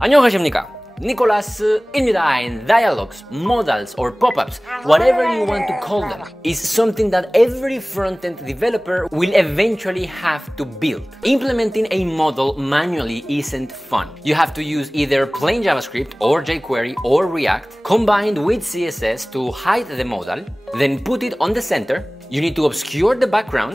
안녕하십니까 Nicolas입니다 and dialogues, modals or pop-ups, whatever you want to call them, is something that every front-end developer will eventually have to build. Implementing a modal manually isn't fun. You have to use either plain JavaScript or jQuery or React combined with CSS to hide the modal, then put it on the center, you need to obscure the background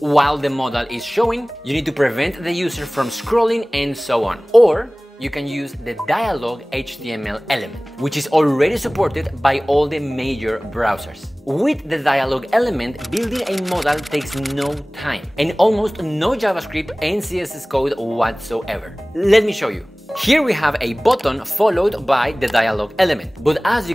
while the modal is showing, you need to prevent the user from scrolling and so on. Or you can use the dialog HTML element, which is already supported by all the major browsers. With the dialog element, building a modal takes no time and almost no JavaScript and CSS code whatsoever. Let me show you. Here we have a button followed by the dialog element, but as you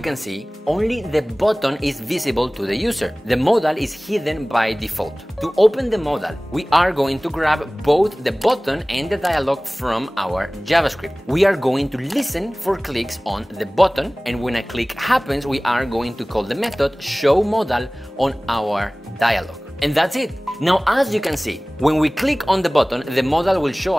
can see, only the button is visible to the user. The modal is hidden by default. To open the modal, we are going to grab both the button and the dialog from our JavaScript. We are going to listen for clicks on the button, and when a click happens, we are going to call the method show modal on our dialog. And that's it. Now, as you can see, when we click on the button, the modal will show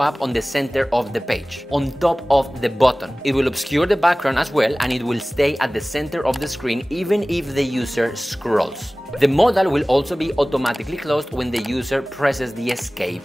up on the center of the page, on top of the button. It will obscure the background as well, and it will stay at the center of the screen even if the user scrolls. The modal will also be automatically closed when the user presses the escape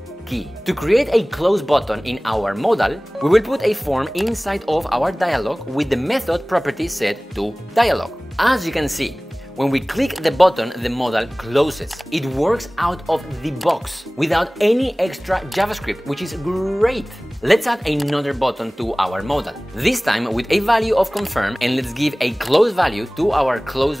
key. To create a close button in our modal, we will put a form inside of our dialog with the method property set to dialog. As you can see, when we click the button, the modal closes. It works out of the box without any extra JavaScript, which is great. Let's add another button to our modal, this time with a value of confirm and let's give a close value to our close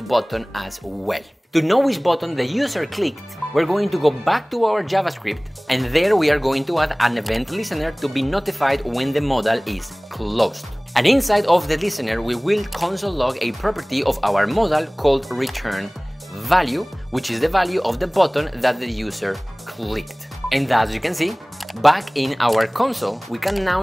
button as well. To know which button the user clicked, we're going to go back to our JavaScript and there we are going to add an event listener to be notified when the modal is closed. And inside of the listener, we will console log a property of our modal called return value, which is the value of the button that the user clicked. And as you can see, back in our console, we can now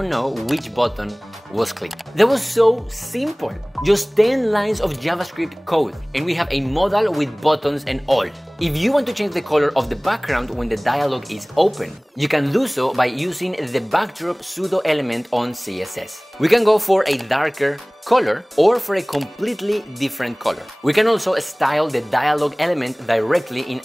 know which button was clicked. That was so simple. Just 10 lines of JavaScript code and we have a modal with buttons and all. If you want to change the color of the background when the dialog is open, you can do so by using the backdrop pseudo element on CSS. We can go for a darker color or for a completely different color. We can also style the dialog element directly in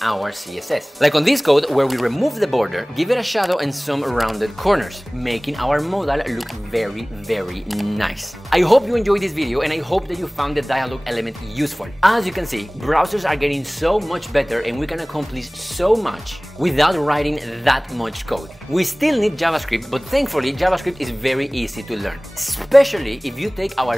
our CSS. Like on this code where we remove the border, give it a shadow and some rounded corners, making our modal look very, very nice. I hope you enjoyed this video and I hope that you found the dialog element useful. As you can see, browsers are getting so much better and we can accomplish so much without writing that much code. We still need JavaScript, but thankfully JavaScript is very easy to learn, especially if you take our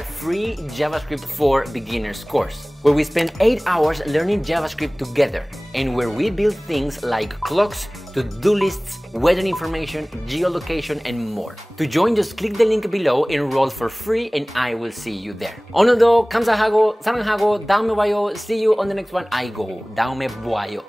free JavaScript for Beginners course, where we spend 8 hours learning JavaScript together and where we build things like clocks, to-do lists, weather information, geolocation, and more. To join, just click the link below, enroll for free, and I will see you there. Onodo, kamsahago, saranhago, daumewayo, see you on the next one. I go, daumewayo.